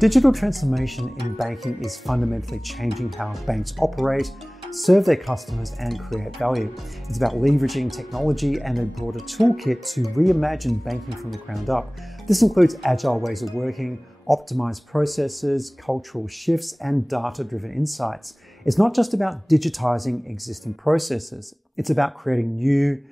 Digital transformation in banking is fundamentally changing how banks operate, serve their customers, and create value. It's about leveraging technology and a broader toolkit to reimagine banking from the ground up. This includes agile ways of working, optimized processes, cultural shifts, and data driven insights. It's not just about digitizing existing processes, it's about creating new,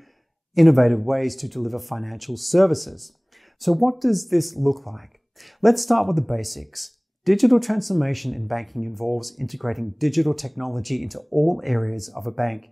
innovative ways to deliver financial services. So, what does this look like? Let's start with the basics. Digital transformation in banking involves integrating digital technology into all areas of a bank.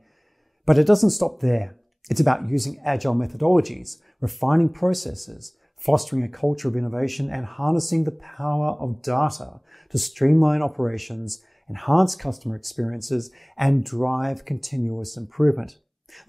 But it doesn't stop there. It's about using agile methodologies, refining processes, fostering a culture of innovation, and harnessing the power of data to streamline operations, enhance customer experiences, and drive continuous improvement.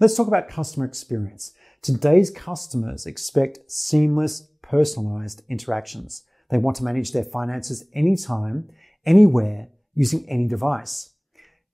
Let's talk about customer experience. Today's customers expect seamless, personalized interactions. They want to manage their finances anytime, anywhere, using any device.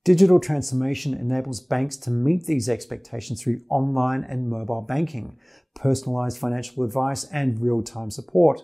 Digital transformation enables banks to meet these expectations through online and mobile banking, personalized financial advice, and real time support.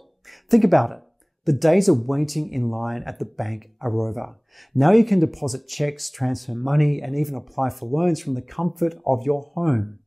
Think about it. The days of waiting in line at the bank are over. Now you can deposit checks, transfer money, and even apply for loans from the comfort of your home.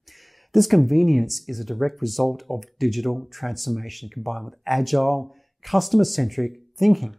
This convenience is a direct result of digital transformation combined with agile, customer centric thinking.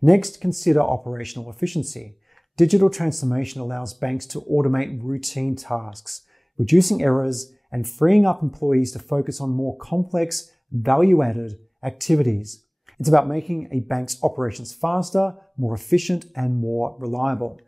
Next, consider operational efficiency. Digital transformation allows banks to automate routine tasks, reducing errors and freeing up employees to focus on more complex, value added activities. It's about making a bank's operations faster, more efficient, and more reliable.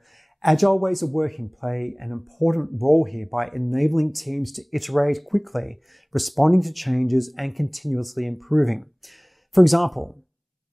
Agile ways of working play an important role here by enabling teams to iterate quickly, responding to changes, and continuously improving. For example,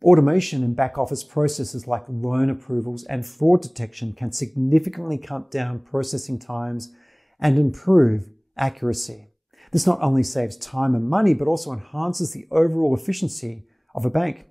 automation in back office processes like loan approvals and fraud detection can significantly cut down processing times and improve accuracy. This not only saves time and money, but also enhances the overall efficiency of a bank.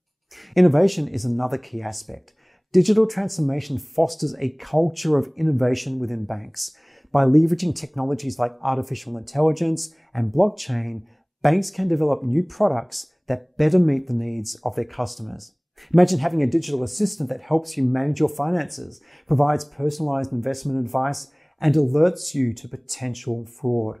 Innovation is another key aspect. Digital transformation fosters a culture of innovation within banks. By leveraging technologies like artificial intelligence and blockchain, banks can develop new products that better meet the needs of their customers. Imagine having a digital assistant that helps you manage your finances, provides personalized investment advice, and alerts you to potential fraud.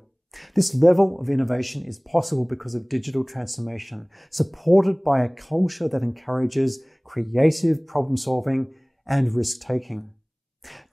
This level of innovation is possible because of digital transformation, supported by a culture that encourages creative problem solving and risk taking.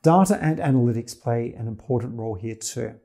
Data and analytics play an important role here too.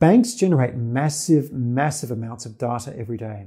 Banks generate massive, massive amounts of data every day.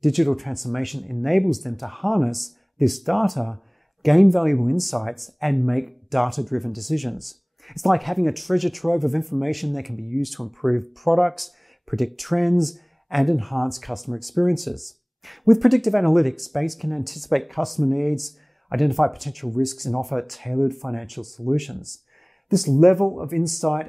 Digital transformation enables them to harness this data, gain valuable insights, and make data driven decisions. It's like having a treasure trove of information that can be used to improve products, predict trends, and enhance customer experiences. With predictive analytics, banks can anticipate customer needs, identify potential risks, and offer tailored financial solutions. This level of insight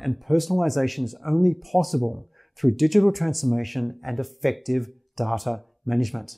and personalization is only possible through digital transformation and effective data management.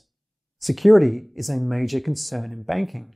Security is a major concern in banking.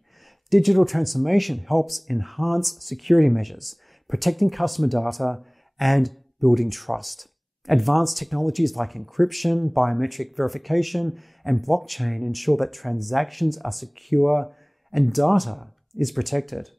Digital transformation helps enhance security measures, protecting customer data and building trust. Advanced technologies like encryption, biometric verification, and blockchain ensure that transactions are secure and data is protected.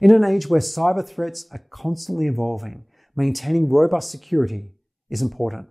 In an age where cyber threats are constantly evolving, maintaining robust security is important.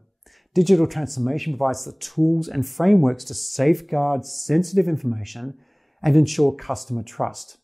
Digital transformation provides the tools and frameworks to safeguard sensitive information and ensure customer trust.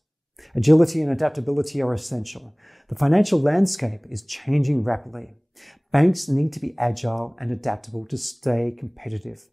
Agility and adaptability are essential. The financial landscape is changing rapidly. Banks need to be agile and adaptable to stay competitive.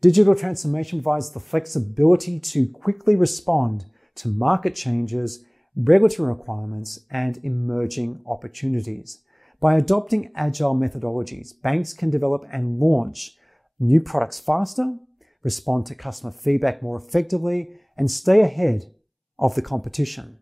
Digital transformation provides the flexibility to quickly respond to market changes, regulatory requirements, and emerging opportunities. By adopting agile methodologies, banks can develop and launch new products faster, respond to customer feedback more effectively, and stay ahead of the competition.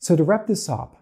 So, to wrap this up,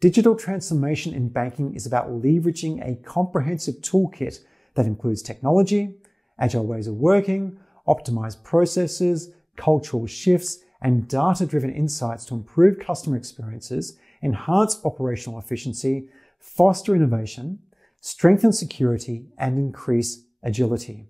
digital transformation in banking is about leveraging a comprehensive toolkit that includes technology, agile ways of working, optimized processes, cultural shifts, and data driven insights to improve customer experiences, enhance operational efficiency, foster innovation, strengthen security, and increase agility.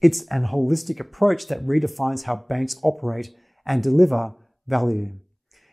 It's an holistic approach that redefines how banks operate and deliver value.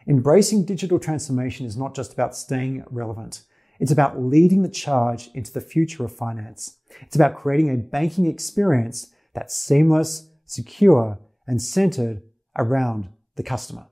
Embracing digital transformation is not just about staying relevant. It's about leading the charge into the future of finance. It's about creating a banking experience that's seamless, secure, and centered around the customer.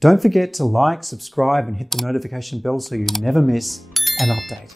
Don't forget to like, subscribe, and hit the notification bell so you never miss an update.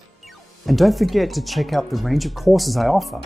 And don't forget to check out the range of courses I offer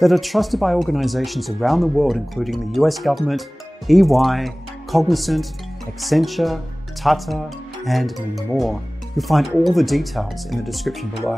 that are trusted by organizations around the world, including the US government, EY, Cognizant, Accenture, Tata, and many more. You'll find all the details in the description below.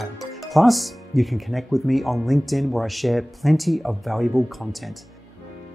Plus, you can connect with me on LinkedIn where I share plenty of valuable content.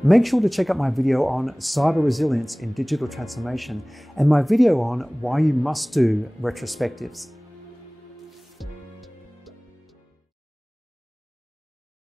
Make sure to check out my video on cyber resilience in digital transformation and my video on why you must do retrospectives.